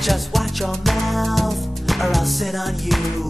Just watch your mouth, or I'll sit on you.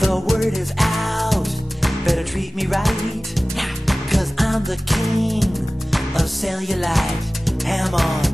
The word is out, better treat me right. Cause I'm the king of cellulite. Ham on,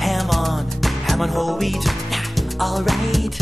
ham on, ham on whole wheat. Alright.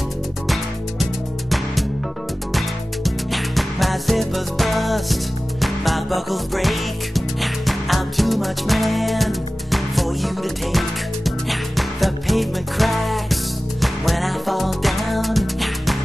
My zippers bust, my buckles break. the pavement cracks when I fall down.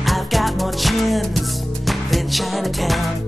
I've got more chins than Chinatown.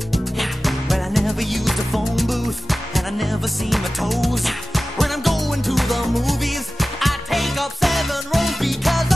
When I never used a phone booth and I never see my toes. When I'm going to the movies, I take up seven rows because.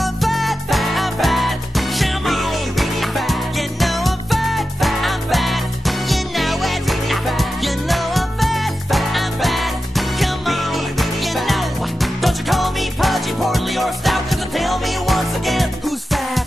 or stout Cause tell me once again who's fat.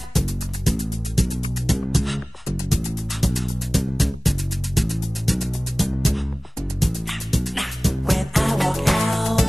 When I walk out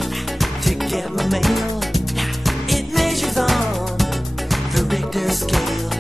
to get my mail It measures on the Richter scale.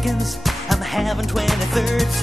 seconds. I'm having 20 thirds.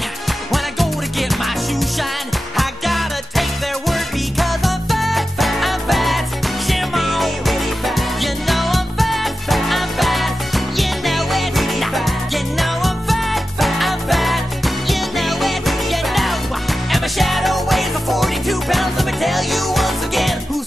When I go to get my shoe shine, I gotta take their word because I'm fat, fat I'm fat. Jim really, really fat. You know I'm fat, fat I'm fat. You know it. Really, really fat. You know I'm fat, fat I'm fat. You know it. You know. And my shadow weighs a 42 pounds. Let me tell you once again. Who's